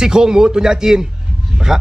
ซี่โครงหมูตุนยาจีนนะครับ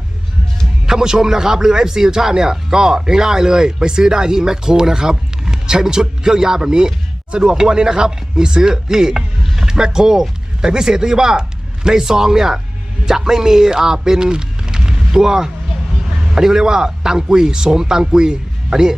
ท่านผู้ชมนะครับหรือ FC ทุกชาติเนี่ยก็ง่ายๆเลยไปซื้อได้ที่แมคโครนะครับใช้เป็นชุดเครื่องยาแบบนี้ สะดวกทุกวันนี้นะครับ มีซื้อที่แมคโครแต่พิเศษตรงที่ว่าในซองเนี่ยจะไม่มีอ่าเป็นตัว อันนี้เขาเรียกว่าตังกุยโสมตังกุย อันนี้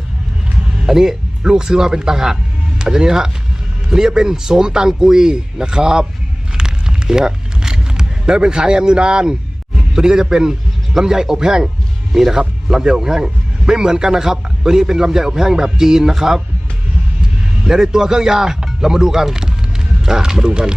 อันนี้ลูกซื้อมาเป็นต่างหากอันนี้นะฮะตัวนี้จะเป็นโสมตังกุยนะครับนี่นะฮะ แล้วเป็นขายแฮมอยู่นาน ตัวนี้ก็จะเป็นลำไยอบแห้งนี่นะครับลำไยอบแห้ง ไม่เหมือนกันนะครับ ตัวนี้เป็นลำไยอบแห้งแบบจีนนะครับ แล้วในตัวเครื่องยาเรามาดูกันอ่ามาดูกัน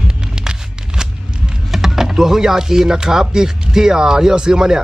ตัวเครื่องยาจีนนะครับ ที่ที่อ่าที่เราซื้อมาเนี่ย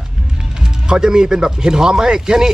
เขาจะมีเป็นแบบเห็ดหอมมาให้แค่นี้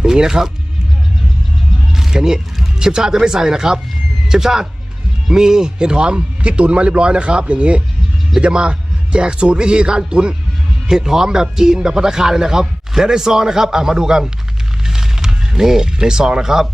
อย่างนี้นะครับ แค่นี้เชฟชาติจะไม่ใส่นะครับเชฟชาติมีเห็ดหอมที่ตุนมาเรียบร้อยนะครับ อย่างนี้ เดี๋ยวจะมา จกสูตรวิธีการตุนเห็ดหอมแบบจีนแบบพัตตาคาเลยนะครับ แล้วในซองนะครับ อะมาดูกัน นี่ในซองนะครับ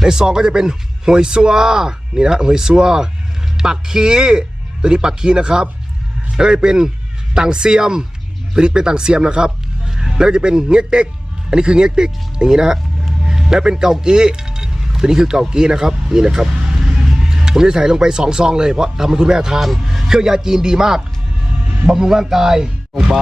ในซองก็จะเป็นหวยซัวนี่นะหวยซัวปักคีตัวนี้ปักคีนะครับ แล้วก็จะเป็นต่างเซียมตัวนี้เป็นต่างเซียมนะครับ แล้วก็จะเป็นเง็กเต็กอันนี้คือเง็กเต็กอย่างนี้นะฮะแล้วเป็นเกากี้ตัวนี้คือเกากี้นะครับนี่นะครับ ผมจะใส่ลงไปสองซองเลยเพราะทำให้คุณแม่ทาน เครื่องยาจีนดีมากบำรุงร่างกาย ลงไป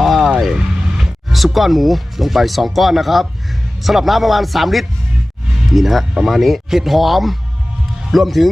ซุปก้อนหมูลงไปสองก้อนนะครับสำหรับน้ำประมาณ 3 ลิตร นี่นะฮะประมาณนี้เห็ดหอม รวมถึง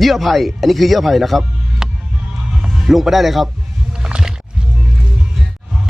เยื่อไผ่อันนี้คือเยื่อไผ่นะครับ ลงไปได้เลยครับ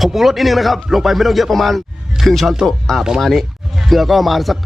ผมปรุงรสนิดนึงนะครับ ลงไปไม่ต้องเยอะประมาณครึ่งช้อนโต๊ะอ่าประมาณนี้ เกลือก็ประมาณสัก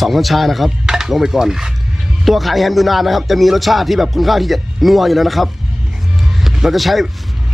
สองช้อนชานะครับ ลงไปก่อน ตัวขายแฮมยูนานนะครับ จะมีรสชาติที่แบบคุณค่อนข้างที่จะนัวอยู่แล้วนะครับ เราจะใช้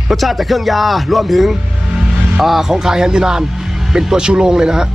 รสชาติจากเครื่องยารวมถึงอาของขายแฮมยูนาน เป็นตัวชูโรงเลยนะฮะ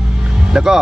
แล้วก็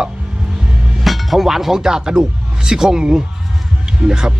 ความหวานของจากกระดูกซี่โครงหมูนี่นะครับ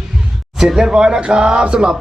เสร็จเรียบร้อยนะครับสำหรับ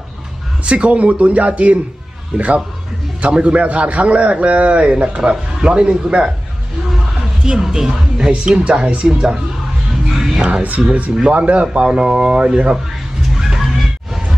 ซี่โครงหมูตุ๋นยาจีนนี่นะครับทำให้คุณแม่ทานครั้งแรกเลยนะครับรอนิดนึงคุณแม่จิ้มติให้ซิมจ้ะให้ซิมจ้ะ อ่าให้ซิมให้ซิมร้อนเด้อเปล่าน้อยนี่นะครับ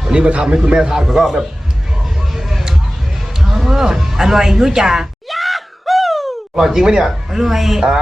วันนี้มาทำให้คุณแม่ทานก็แบบโอ้อร่อยอยู่จ้าอร่อยจริงไหมเนี่ย อร่อยอ่า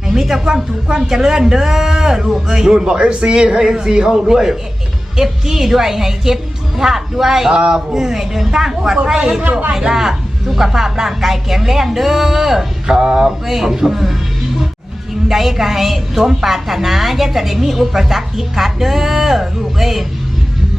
ให้มีแต่ความถูกความเจริญเด้อลูกเอ้ยนุ่นบอก FC ให้ FC เข้าด้วย เอฟซีด้วยให้เช็ดชาติด้วยครับผมเหนื่อยเดินทางปลอดภัยโชคให้ลาภสุขภาพร่างกายแข็งแรงเด้อครับเว้ยขอบคุณครับ อืมสิ่ง ใดก็ให้สมปรารถนาอย่าจะได้มีอุปสรรคติดขัดเด้อลูกเอ้ย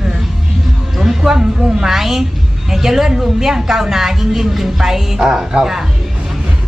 อืมสมความมุ่งหมายให้เจริญรุ่งเรืองก้าวหน้ายิ่งยิ่งขึ้นไปอ่าครับจ้ะ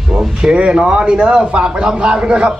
โอเคเนาะนี่เนอะฝากไปทำทานกันนะครับ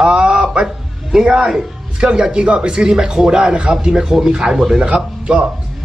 อ่าไปง่ายๆเครื่องยาจีนก็ไปซื้อที่แมคโครได้นะครับ ที่แมคโครมีขายหมดเลยนะครับ ก็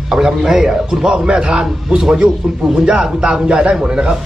เอาไปทำให้คุณพ่อคุณแม่ทาน ผู้สูงอายุคุณปู่คุณย่าคุณตาคุณยายได้หมดเลยนะครับ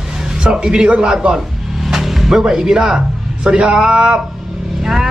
สำหรับอีพีนี้ก็ลาไปก่อนไว้ไว้อีพีหน้า สวัสดีครับ Ah.